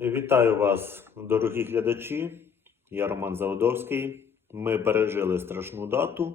Вітаю вас, дорогі глядачі. Я Роман Заводовський. Ми пережили страшну дату,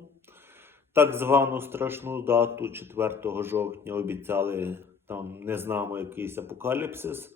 так звану страшну дату 4 жовтня. Обіцяли там не знамо якийсь апокаліпсис.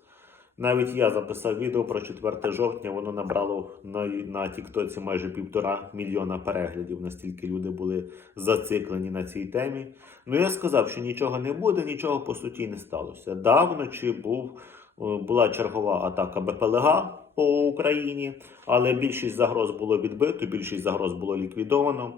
Навіть я записав відео про 4 жовтня, воно набрало на, на Тіктоці майже півтора мільйона переглядів. Настільки люди були зациклені на цій темі. Ну я сказав, що нічого не буде, нічого по суті не сталося. Давно чи був була чергова атака БПЛГ по Україні, але більшість загроз було відбито, більшість загроз було ліквідовано.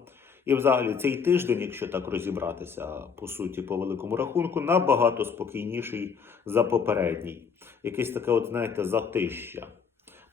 І взагалі цей тиждень, якщо так розібратися, по суті, по великому рахунку, набагато спокійніший за попередній. Якесь таке, от знаєте, затища.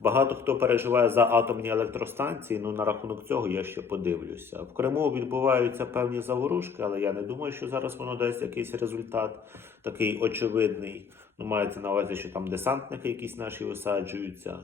Багато хто переживає за атомні електростанції, ну на рахунок цього я ще подивлюся. В Криму відбуваються певні заворушки, але я не думаю, що зараз воно дасть якийсь результат такий очевидний. Ну, мається на увазі, що там десантники якісь наші висаджуються.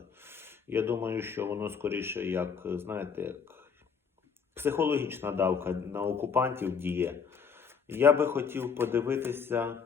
Я думаю, що воно скоріше, як, знаєте, як психологічна давка на окупантів діє. Я би хотів подивитися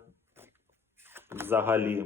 взагалі,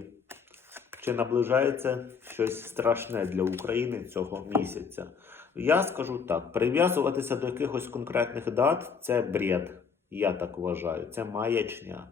чи наближається щось страшне для України цього місяця. Я скажу так: прив'язуватися до якихось конкретних дат це бред. Я так вважаю. Це маячня.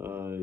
Е,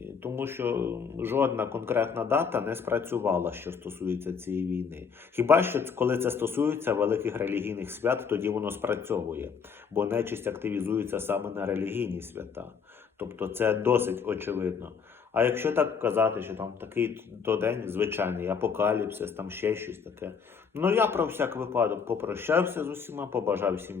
Тому що жодна конкретна дата не спрацювала, що стосується цієї війни. Хіба що коли це стосується великих релігійних свят, тоді воно спрацьовує, бо нечисть активізується саме на релігійні свята. Тобто це досить очевидно. А якщо так казати, що там такий то день звичайний апокаліпсис, там ще щось таке. Ну я про всяк випадок попрощався з усіма, побажав всім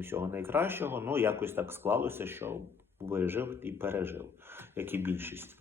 всього найкращого. Ну якось так склалося, що вижив і пережив, як і більшість.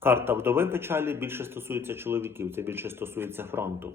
Карта вдови печалі більше стосується чоловіків, це більше стосується фронту.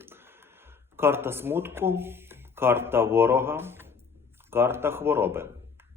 Карта смутку, карта ворога, карта хвороби.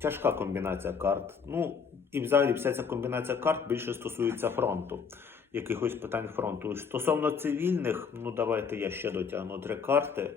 Тяжка комбінація карт. Ну, і взагалі вся ця комбінація карт більше стосується фронту, якихось питань фронту. Стосовно цивільних, ну давайте я ще дотягну три карти.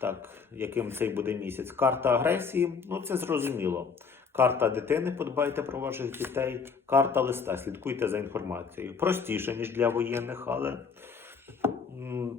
Так, яким цей буде місяць? Карта агресії, ну це зрозуміло. Карта дитини, подбайте про ваших дітей. Карта листа, слідкуйте за інформацією. Простіше, ніж для воєнних, але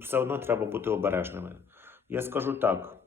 все одно треба бути обережними. Я скажу так: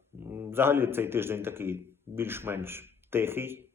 взагалі цей тиждень такий більш-менш тихий.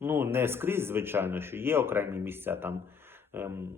Ну, не скрізь, звичайно, що є окремі місця там. ем,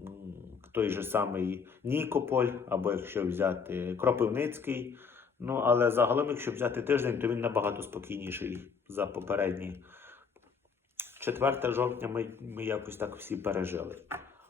Той же самий Нікополь, або якщо взяти Кропивницький. Ну, але загалом, якщо взяти тиждень, то він набагато спокійніший за попередній. 4 жовтня ми, ми якось так всі пережили.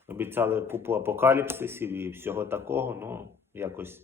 Обіцяли купу апокаліпсисів і всього такого, ну, якось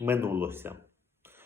минулося.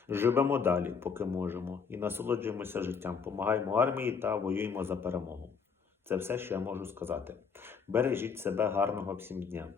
Живемо далі, поки можемо, і насолоджуємося життям. Помагаємо армії та воюємо за перемогу. Це все, що я можу сказати. Бережіть себе гарного всім дня.